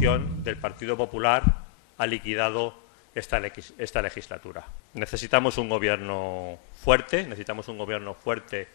del Partido Popular ha liquidado esta, esta legislatura. Necesitamos un gobierno fuerte, necesitamos un gobierno fuerte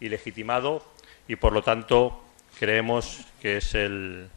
y legitimado y, por lo tanto, creemos que es el,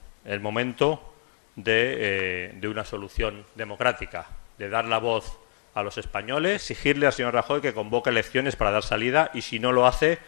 momento de, de, una solución democrática, de dar la voz a los españoles, exigirle al señor Rajoy que convoque elecciones para dar salida y, si no lo hace,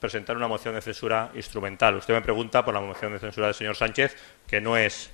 presentar una moción de censura instrumental. Usted me pregunta por la moción de censura del señor Sánchez, que no es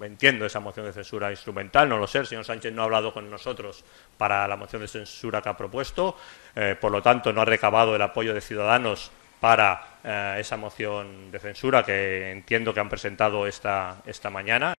entiendo esa moción de censura instrumental, no lo sé, el señor Sánchez no ha hablado con nosotros para la moción de censura que ha propuesto, eh, por lo tanto no ha recabado el apoyo de Ciudadanos para eh, esa moción de censura que entiendo que han presentado esta, esta mañana.